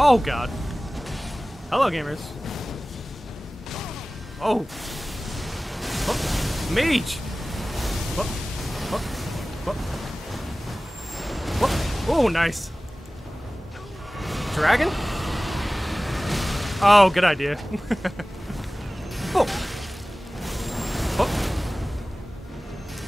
Oh god. Hello, gamers. Oh. oh. Mage. Oh. Oh. Oh. oh, nice. Dragon? Oh, good idea. oh. Oh.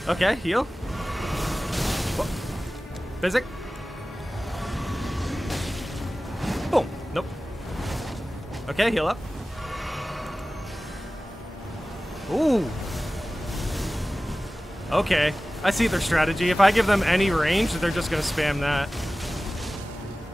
Okay, heal. Oh. Okay, heal up. Ooh. Okay. I see their strategy. If I give them any range, they're just gonna spam that.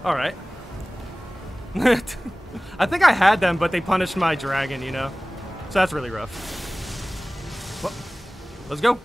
Alright. I think I had them, but they punished my dragon, you know? So that's really rough. Well, let's go.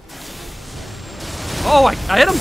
Oh, I, I hit him!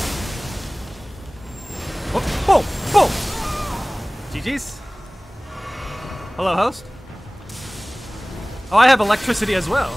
Oh, oh, oh. boom! Boom! GG's. Hello, host. Oh, I have electricity as well.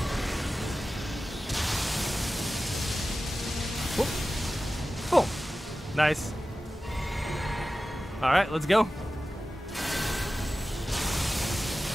Boom. Nice. Alright, let's go.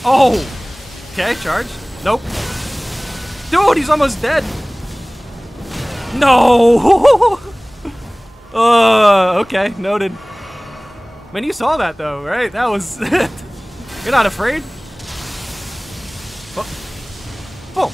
Oh! Okay, charge. Nope. Dude, he's almost dead. No! uh, okay, noted. Man, you saw that though, right? That was... You're not afraid? Oh. oh.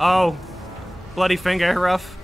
Oh. Bloody finger, rough.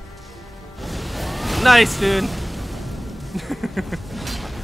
Nice, dude.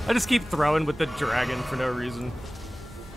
I just keep throwing with the dragon for no reason.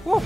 Whoa.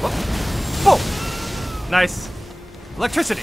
Whoa. Whoa. Nice. Electricity.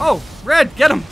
Oh, red, get him.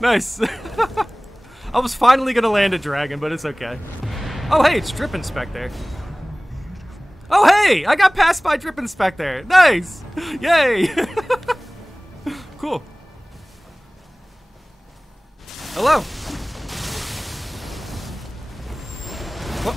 nice. I was finally gonna land a dragon, but it's okay. Oh, hey, it's Drip Inspector. Oh, hey, I got passed by Drip Inspector. Nice. Yay. cool. Hello. What?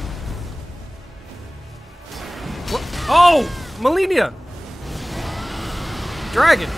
What? Oh, Malenia. Dragon.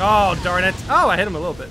Oh, darn it. Oh, I hit him a little bit.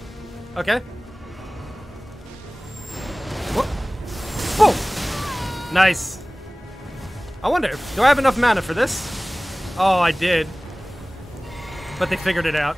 Okay. Whoa. Whoa! Nice. I wonder, do I have enough mana for this? Oh, I did. But they figured it out.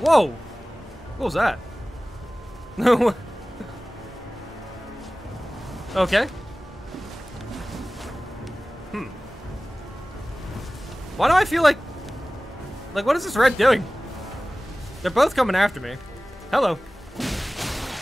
Whoa! What was that? No. okay. Hmm. Why do I feel like... Like, what is this red doing? They're both coming after me. Hello.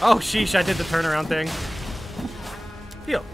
Oh, sheesh, I did the turnaround thing. Heal.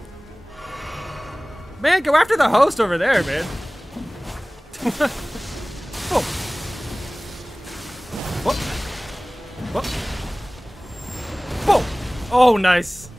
Man, go after the host over there, man. oh. What? What? Whoa! Oh, nice.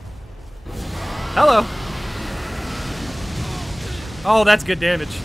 Hello. Oh, that's good damage.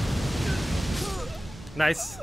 Nice.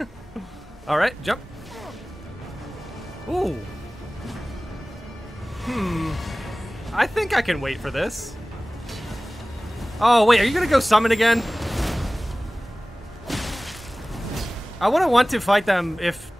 Alright, jump. Ooh. Hmm. I think I can wait for this. Oh, wait, are you gonna go summon again? I wouldn't want to fight them if...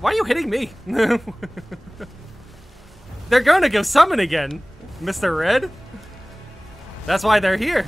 Why are you hitting me? they're gonna go summon again, Mr. Red. That's why they're here.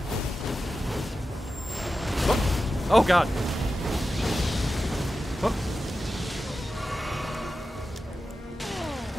Oh, oh god.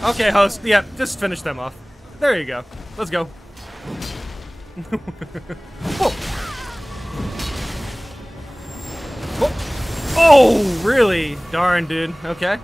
Okay, host. Yep, yeah, just finish them off. There you go. Let's go. oh. oh. oh, really? Darn, dude. Okay.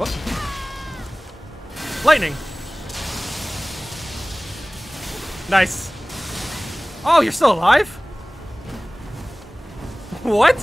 Oh. Lightning. Nice. Oh, you're still alive? What?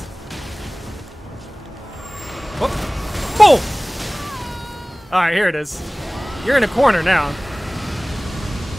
Oh. Boom! Alright, here it is. You're in a corner now.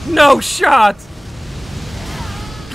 No shot!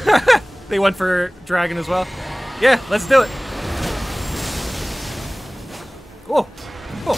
they went for dragon as well. Yeah, let's do it. Oh. Oh.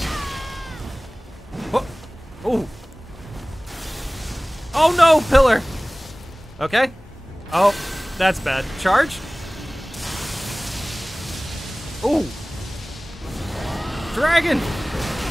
Oh. Oh. Oh no, pillar. Okay. Oh, that's bad. Charge. Ooh. Dragon!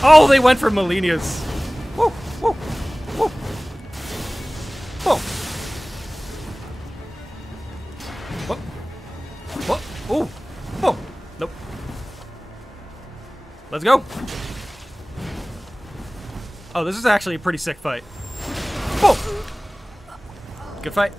Oh, they went for Malenius. Woo, woo, woo. Whoa. Whoa. Whoa. Ooh. Whoa. Nope. Let's go. Oh, this is actually a pretty sick fight. Whoa. Good fight.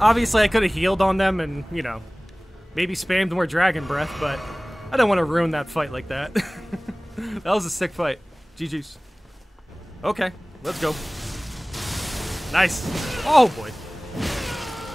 Obviously, I could have healed on them and, you know, maybe spammed more Dragon Breath, but I don't want to ruin that fight like that. that was a sick fight. GG's. Okay, let's go. Nice. Oh, boy.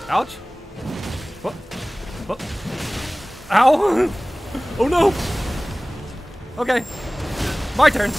Ouch. What? What? Ow! Oh, no! Okay. My turn.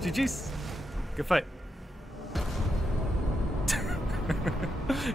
GG's. Good fight.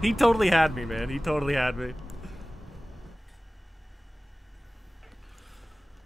he totally had me, man. He totally had me.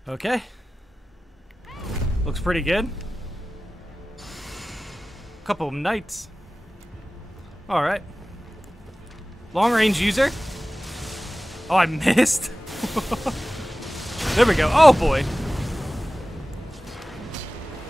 Okay. Looks pretty good. Couple of knights. Alright. Long range user. Oh, I missed. there we go. Oh, boy.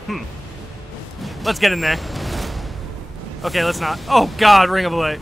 Hmm. Let's get in there. Okay, let's not. Oh, God, Ring of Light.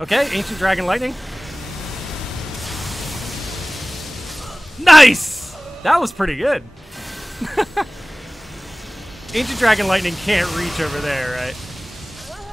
Okay, Ancient Dragon Lightning. Nice! That was pretty good. Ancient Dragon Lightning can't reach over there, right?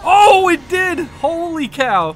Oh, it did! Holy cow.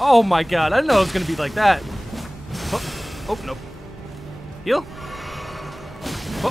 Oh my god, I didn't know it was going to be like that. Oh, oh nope. Heal. Oh.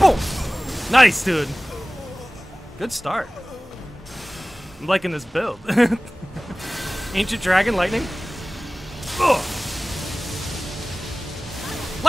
oh. Nice, dude. Good start. I'm liking this build. Ancient Dragon Lightning. Ugh.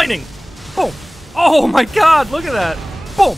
Lightning! Boom! Oh my god, look at that! Boom!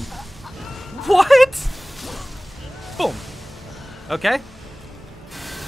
What? Boom. Okay.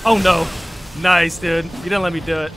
Oh no. Nice, dude. You didn't let me do it.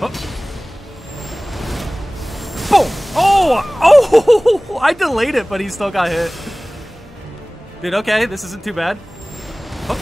Oh. Boom! Oh! Oh! I delayed it, but he still got hit. Dude, okay, this isn't too bad. Oh.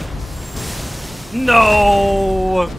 No!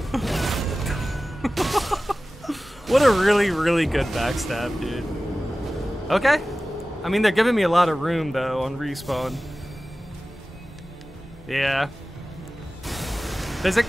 what a really, really good backstab, dude. Okay. I mean, they're giving me a lot of room, though, on respawn. Yeah. Physick.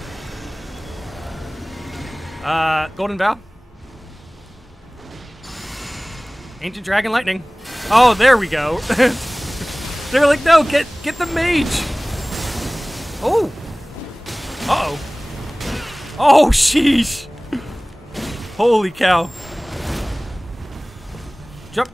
Uh, Golden Vow. Ancient Dragon Lightning. Oh, there we go. They're like, no, get get the mage. Oh. Uh oh. Oh, sheesh. Holy cow. Jump.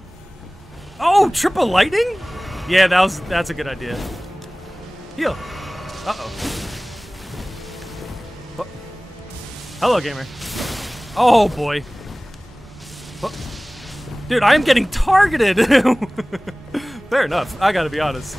Oh, triple lightning? Yeah, that was that's a good idea. Heal. Uh-oh. Oh. Hello, gamer. Oh, boy. Oh. Dude, I am getting targeted. Fair enough. I gotta be honest.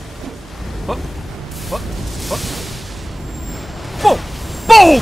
Oh. Oh. Oh. Boom! Boom!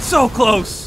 So close.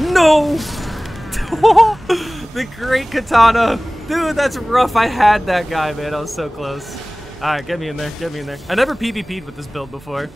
No! the great katana. Dude, that's rough. I had that guy, man. I was so close. Alright, get me in there. Get me in there. I never PvP'd with this build before.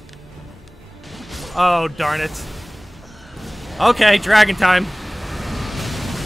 Oh, darn it. Okay, dragon time.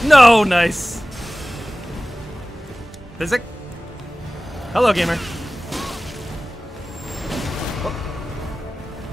No, nice. Physick. Hello, gamer.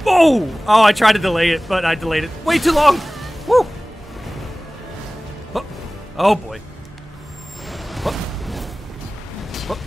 Oh! Oh, I tried to delay it, but I delayed it way too long. Woo! Oh, boy. Oh. Oh.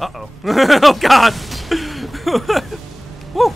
Uh-oh. oh, God! Woo!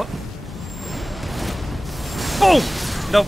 Oh. Boom! Nope.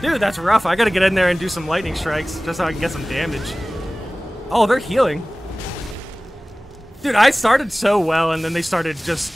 Dude, that's rough. I gotta get in there and do some lightning strikes just so I can get some damage. Oh, they're healing. Dude, I started so well, and then they started just,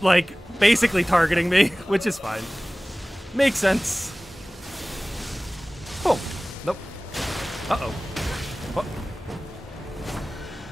like, basically targeting me, which is fine. Makes sense. Uh-oh. Oh.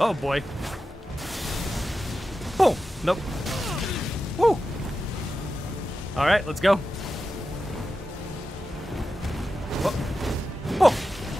oh, boy. Oh, nope. Woo. All right, let's go. Oh, oh.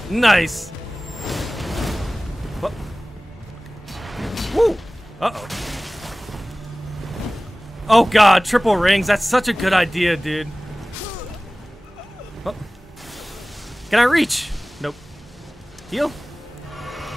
nice. Woo! Uh-oh. Oh god, triple rings. That's such a good idea, dude. Oh. Can I reach? Nope. Heal?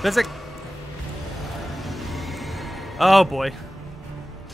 Physick. Oh boy.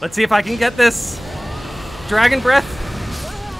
Let's see if I can get this. Dragon breath.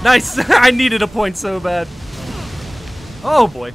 Nice. I needed a point so bad. Oh boy.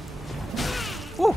Woo.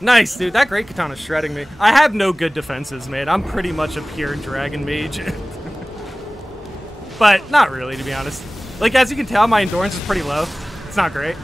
Nice, dude. That great katana is shredding me. I have no good defenses, man. I'm pretty much a pure dragon mage. but not really, to be honest. Like, as you can tell, my endurance is pretty low. It's not great.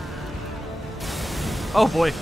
Oh, boy.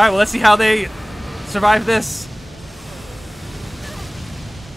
Alright, well, let's see how they survive this.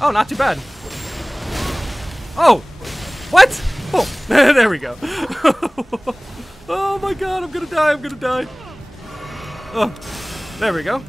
Oh, not too bad. Oh! What? Oh, there we go. oh my god, I'm gonna die, I'm gonna die. Oh, there we go.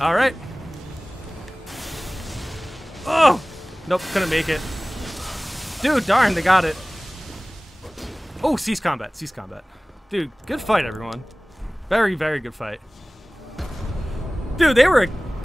Alright. Oh! Nope, couldn't make it. Dude, darn, they got it. Oh, cease combat, cease combat. Dude, good fight, everyone. Very, very good fight. Dude, they were...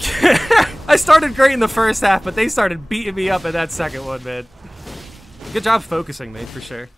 I started great in the first half, but they started beating me up in that second one, man. Good job focusing me, for sure.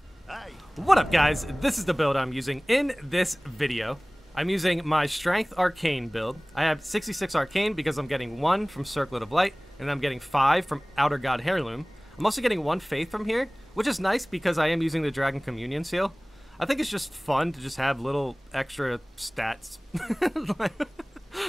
What up, guys? This is the build I'm using in this video. I'm using my Strength Arcane build. I have 66 Arcane because I'm getting 1 from Circlet of Light, and I'm getting 5 from Outer God Heirloom. I'm also getting 1 Faith from here, which is nice because I am using the Dragon Communion Seal. I think it's just fun to just have little extra stats.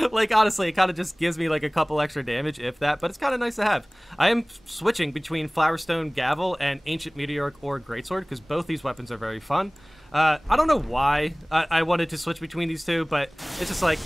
like, honestly, it kind of just gives me, like, a couple extra damage, if that, but it's kind of nice to have. I am switching between Flowerstone Gavel and Ancient Meteoric Ore Greatsword, because both these weapons are very fun. Uh, I don't know why I, I wanted to switch between these two, but it's just like,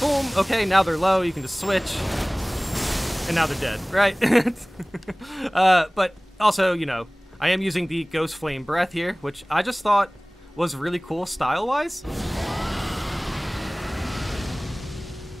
boom, okay, now they're low, you can just switch, and now they're dead, right? uh, but also, you know, I am using the Ghost Flame Breath here, which I just thought was really cool style-wise.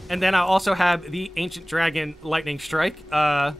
And then I also have the Ancient Dragon Lightning Strike. Uh,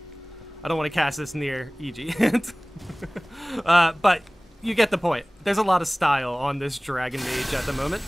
I don't want to cast this near EG. uh, but you get the point. There's a lot of style on this Dragon Mage at the moment.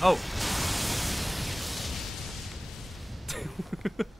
Oh.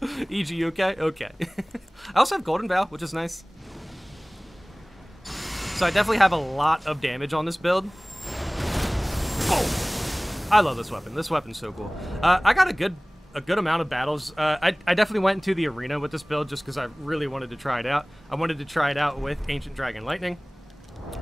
EG, you okay? Okay. I also have Golden Vow, which is nice. So I definitely have a lot of damage on this build. I love this weapon. This weapon's so cool. Uh, I got a good a good amount of battles. Uh, I, I definitely went into the arena with this build just because I really wanted to try it out. I wanted to try it out with Ancient Dragon Lightning.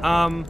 Um,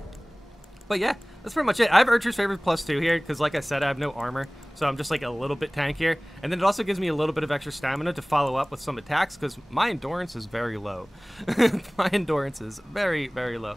but yeah, that's pretty much it. I have Erdtree's Favorite plus two here because, like I said, I have no armor. So I'm just like a little bit tankier. And then it also gives me a little bit of extra stamina to follow up with some attacks because my endurance is very low. my endurance is very, very low.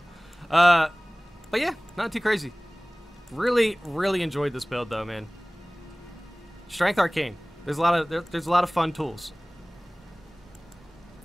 Uh, but yeah, not too crazy. Really, really enjoyed this build though, man. Strength Arcane. There's a lot of there, there's a lot of fun tools.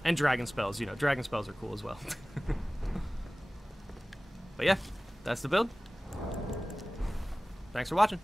And dragon spells, you know, dragon spells are cool as well. but yeah, that's the build. Thanks for watching.